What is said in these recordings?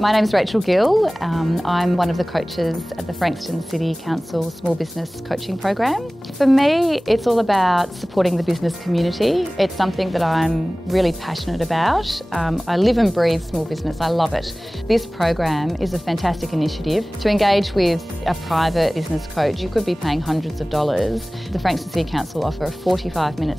My name is Rachel Gill. Um, I'm one of the coaches at the Frankston City Council Small Business Coaching Program. For me, it's all about supporting the business community. It's something that I'm really passionate about. Um, I live and breathe small business, I love it. This program is a fantastic initiative to engage with a private business coach. You could be paying hundreds of dollars. The Frankston City Council offer a 45 minute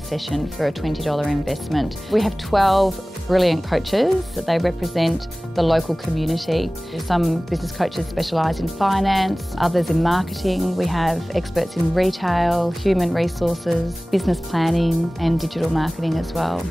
session for a $20 investment. We have 12 brilliant coaches they represent the local community. Some business coaches specialise in finance, others in marketing. We have experts in retail, human resources, business planning and digital marketing as well.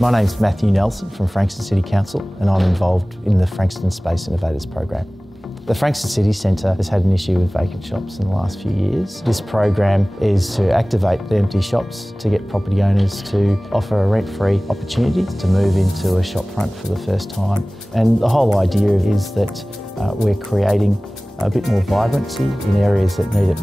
My name's Matthew Nelson from Frankston City Council and I'm involved in the Frankston Space Innovators program. The Frankston City Centre has had an issue with vacant shops in the last few years. This program is to activate the empty shops to get property owners to offer a rent-free opportunity to move into a shop front for the first time. And the whole idea is that uh, we're creating a bit more vibrancy in areas that need it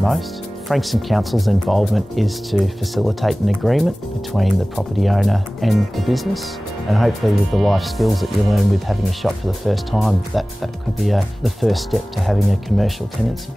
most. Frankston Council's involvement is to facilitate an agreement between the property owner and the business and hopefully with the life skills that you learn with having a shop for the first time, that, that could be a, the first step to having a commercial tenancy.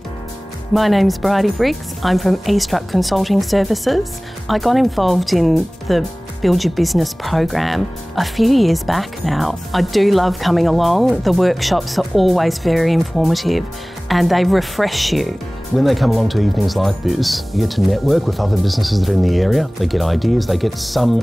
My name's Bridie Briggs. I'm from Eastruck Consulting Services. I got involved in the Build Your Business program a few years back now. I do love coming along. The workshops are always very informative and they refresh you. When they come along to evenings like this, you get to network with other businesses that are in the area. They get ideas, they get some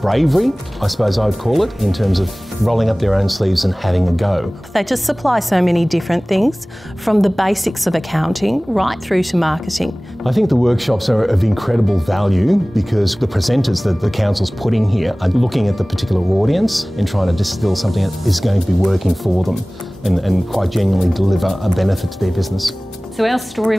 bravery, I suppose I would call it, in terms of rolling up their own sleeves and having a go. They just supply so many different things, from the basics of accounting right through to marketing. I think the workshops are of incredible value because the presenters that the council's putting here are looking at the particular audience and trying to distill something that is going to be working for them and, and quite genuinely deliver a benefit to their business. So our story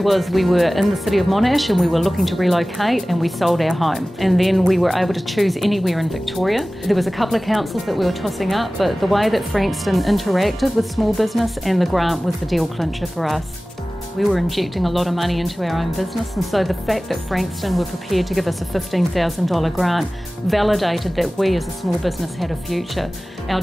was we were in the city of Monash and we were looking to relocate and we sold our home. And then we were able to choose anywhere in Victoria. There was a couple of councils that we were tossing up, but the way that Frankston interacted with small business and the grant was the deal clincher for us. We were injecting a lot of money into our own business and so the fact that Frankston were prepared to give us a $15,000 grant validated that we as a small business had a future. Our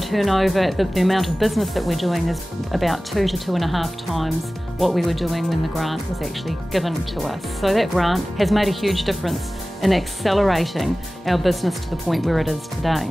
turnover, the, the, amount of business that we're doing is about two to two and a half times what we were doing when the grant was actually given to us. So that grant has made a huge difference in accelerating our business to the point where it is today.